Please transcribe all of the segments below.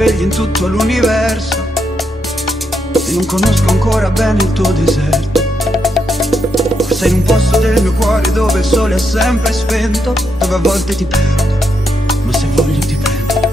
svegli in tutto l'universo. E non conosco ancora bene il tuo deserto. Sei in un posto del mio cuore dove il sole è sempre spento Dove a volte ti perdo, ma se voglio ti prendo.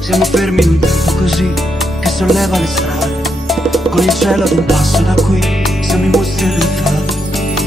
Siamo fermi in un tempo così che solleva le strade Con il cielo ad un passo da qui. Siamo i mostri fado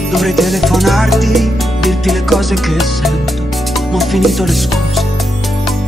Dovrei telefonarti, dirti le cose che sento Ma ho finito le scuse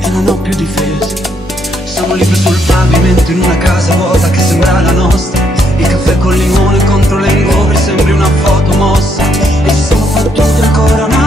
e non ho più difese Siamo libri sul pavimento in una casa vuota che sembra la nostra. Il caffè col limone contro l'engover sembri una foto mossa. E ci siamo fottuti ancora una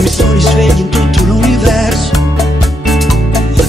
Siamo i soli svegli in tutto l'universo.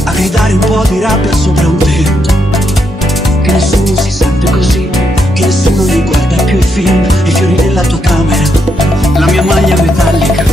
A gridare un po' di rabbia sopra un tetto Che nessuno si sente così Che nessuno li guarda più i film I fiori nella tua camera. La mia maglia metallica.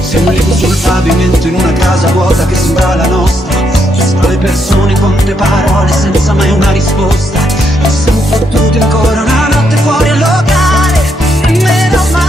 Siamo lì sul pavimento in una casa vuota che sembra la nostra sono le persone, quante parole senza mai una risposta. E siamo fottuti ancora una notte fuori al locale meno male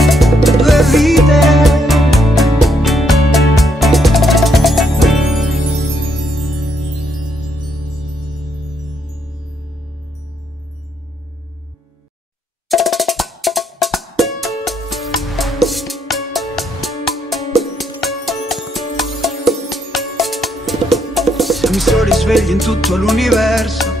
svegli in tutto l'universo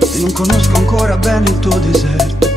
E non conosco ancora bene il tuo deserto.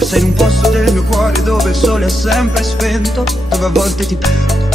Sei in un posto del mio cuore dove il sole è sempre spento Dove a volte ti perdo,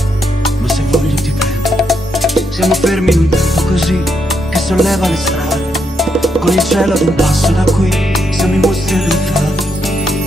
ma se voglio ti prendo. Siamo fermi in un tempo così che solleva le strade Con il cielo ad un passo da qui siamo i mostri fado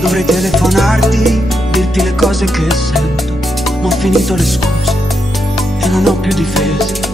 Dovrei telefonarti, dirti le cose che sento. Ma ho finito le scuse e non ho più difese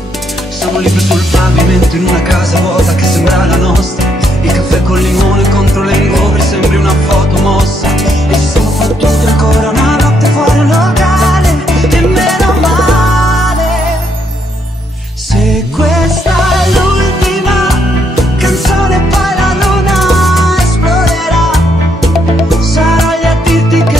Siamo libri sul pavimento in una casa vuota che sembra la nostra. Il caffè col limone contro l'engover sembri una foto mossa. E ci siamo fottuti ancora una notte fuori un locale